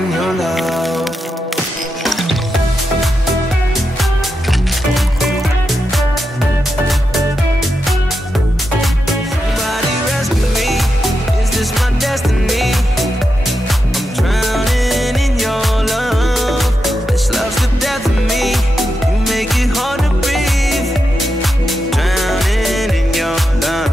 in your love. Me.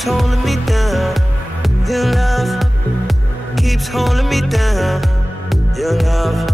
Keeps holding me down. Your love keeps holding me down. Your love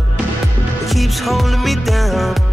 keeps holding me down.